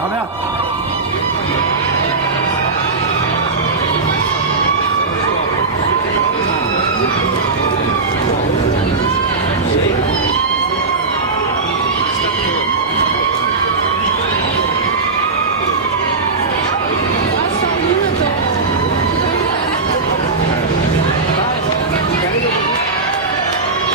怎么样？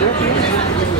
Obrigado.